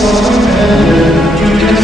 Sultan Efendi, Cüneyt